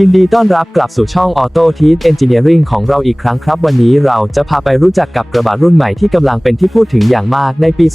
ยินดีต้อนรับกลับสู่ช่อง Auto t e a Engineering ของเราอีกครั้งครับ วันนี้เราจะพาไปรู้จักกับกระบะรุ่นใหม่ที่กำลังเป็นที่พูดถึงอย่างมากในปี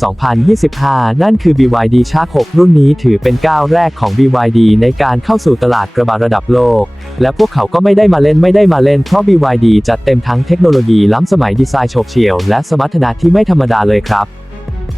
2025 นั่นคือ BYD Shark 6 รุ่นนี้ถือเป็นก้าวแรกของ BYD ในการเข้าสู่ตลาดกระบะระดับโลก และพวกเขาก็ไม่ได้มาเล่นไม่ได้มาเล่นเพราะ BYD จัดเต็มทั้งเทคโนโลยีล้ำสมัยดีไซน์โฉบเฉี่ยวและสมรรถนะที่ไม่ธรรมดาเลยครับ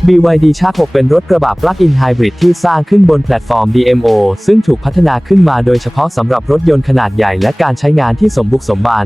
BYD Shark 6เป็นรถกระบะ Plug-in Hybrid ที่สร้างขึ้นบนแพลตฟอร์ม DMO ซึ่งถูกพัฒนาขึ้นมาโดยเฉพาะสำหรับรถยนต์ขนาดใหญ่และการใช้งานที่สมบุกสมบัน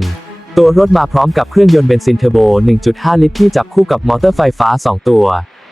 ตัวรถมาพร้อมกับเครื่องยนต์เบนซินเทอร์โบ 1.5 ลิตรที่จับคู่กับมอเตอร์ไฟฟ้า 2 ตัว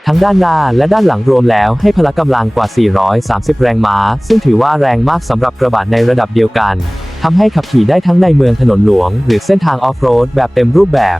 ทั้งด้านหน้าและด้านหลังรวมแล้วให้พละกำลังกว่า 430 แรงม้า ซึ่งถือว่าแรงมากสำหรับกระบะในระดับเดียวกันทำให้ขับขี่ได้ทั้งในเมืองถนนหลวง หรือเส้นทางออฟโรดแบบเต็มรูปแบบ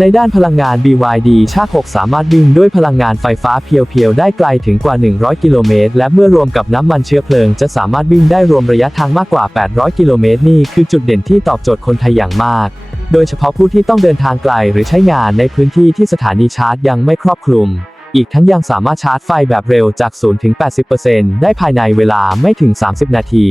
ในด้านพลังงาน BYD ชา6สามารถวิ่งด้วยพลังงานไฟฟ้าเพียวๆ ได้ไกลถึงกว่า 100 กิโลเมตร และเมื่อรวมกับน้ำมันเชื้อเพลิง จะสามารถวิ่งได้รวมระยะทางมากกว่า 800 กิโลเมตร นี่คือจุดเด่นที่ตอบโจทย์คนไทยอย่างมาก โดยเฉพาะผู้ที่ต้องเดินทางไกลหรือใช้งานในพื้นที่ที่สถานีชาร์จยังไม่ครอบคลุม อีกทั้งยังสามารถชาร์จไฟแบบเร็วจาก 0 ถึง 80%ได้ภายในเวลาไม่ถึง 30 นาที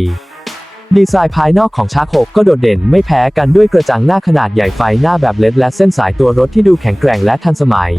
ดีไซน์ภายนอกของชาร์6ก็โดดเด่นไม่แพ้กันด้วยกระจังหน้าขนาดใหญ่ไฟหน้าแบบเลดและเส้นสายตัวรถที่ดูแข็งแกร่งและทันสมัย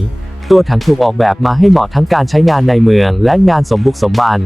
ตัวถังถูกออกแบบมาให้เหมาะทั้งการใช้งานในเมือง และงานสมบุกสมบัน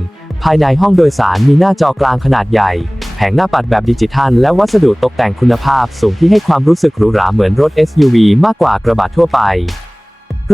ภายในห้องโดยสารมีหน้าจอกลางขนาดใหญ่ แผงหน้าปัดแบบดิจิทัล และวัสดุตกแต่งคุณภาพสูงที่ให้ความรู้สึกหรูหราเหมือนรถ SUV มากกว่ากระบะทั่วไป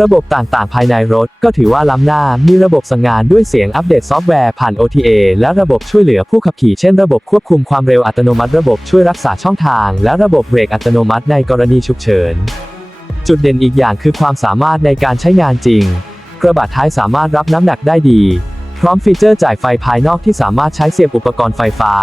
ระบบต่างๆ ภายในรถ ก็ถือว่าล้ำหน้า มีระบบสั่งงานด้วยเสียงอัปเดตซอฟต์แวร์ผ่าน OTA และระบบช่วยเหลือผู้ขับขี่เช่นระบบควบคุมความเร็วอัตโนมัติระบบช่วยรักษาช่องทาง และระบบเบรกอัตโนมัติในกรณีฉุกเฉิน จุดเด่นอีกอย่างคือความสามารถในการใช้งานจริง กระบะท้ายสามารถรับน้ำหนักได้ดี พร้อมฟีเจอร์จ่ายไฟภายนอกที่สามารถใช้เสียบอุปกรณ์ไฟฟ้า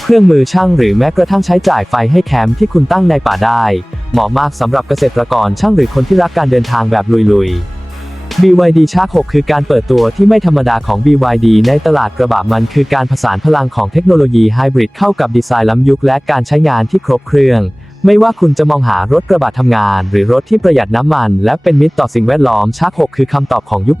เครื่องมือช่างหรือแม้กระทั่งใช้จ่ายไฟให้แคมป์ที่คุณตั้งในป่าได้ เหมาะมากสำหรับเกษตรกรช่างหรือคนที่รักการเดินทางแบบลุยๆ BYD Shark 6 คือการเปิดตัวที่ไม่ธรรมดาของ BYD ในตลาดกระบะมันคือการผสานพลังของเทคโนโลยีไฮบริดเข้ากับดีไซน์ล้ำยุคและการใช้งานที่ครบเครื่อง ไม่ว่าคุณจะมองหารถกระบะทำงาน หรือรถที่ประหยัดน้ำมัน และเป็นมิตรต่อสิ่งแวดล้อม Shark 6 คือคำตอบของยุค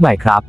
ใหม่ครับ